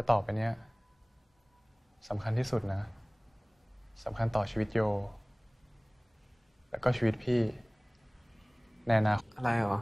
จะต่อไปเนี้ยสำคัญที่สุดนะสำคัญต่อชีวิตโย แล้วก็ชีวิตพี่ในอนาคตอะไรเหรอ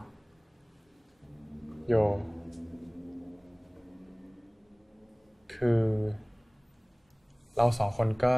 โย คือ เราสองคนก็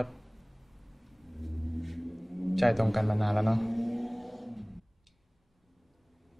ใจตรงกันมานานแล้วเนาะ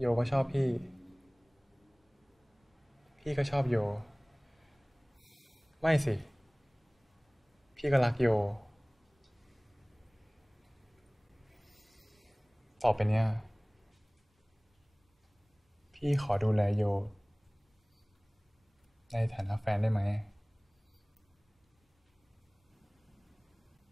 โยก็ชอบพี่ พี่ก็ชอบโย ไม่สิ พี่ก็รักโย ต่อไปเนี้ยพี่ขอดูแลโย ในฐานะแฟนได้ไหม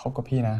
คบกับพี่นะ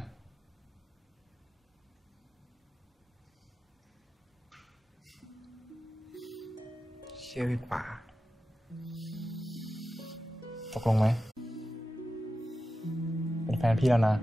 เชื่อพี่ป่า ตกลงไหม เป็นแฟนพี่แล้วนะ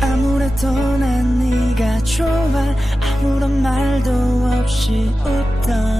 아무래도 난 네가 좋아 아무런 말도 없이 웃던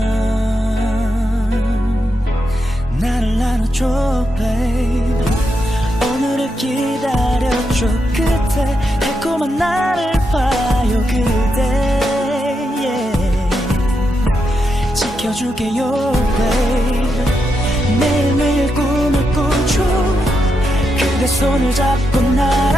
babe. 오늘을 기다려줘 그대. 달콤한 나를 봐요 그대. Yeah. 지켜줄게요 babe. 매일매일 꿈을 꾸죠. 그대 손을 잡고 날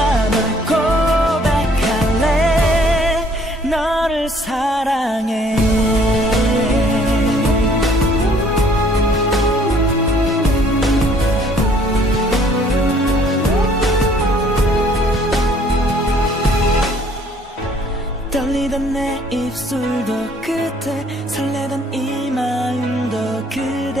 떨리던 내 입술도 그대 설레던 이 마음도 그대.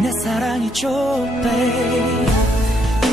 내 사랑이죠 babe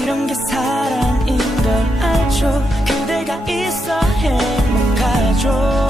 이런 게 사랑인 걸 알죠. 그대가 있어 행복하죠.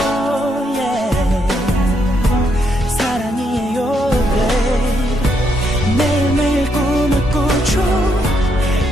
사랑이에요. Babe 매일매일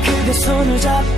그대 손을 잡고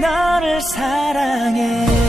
나를 사랑해.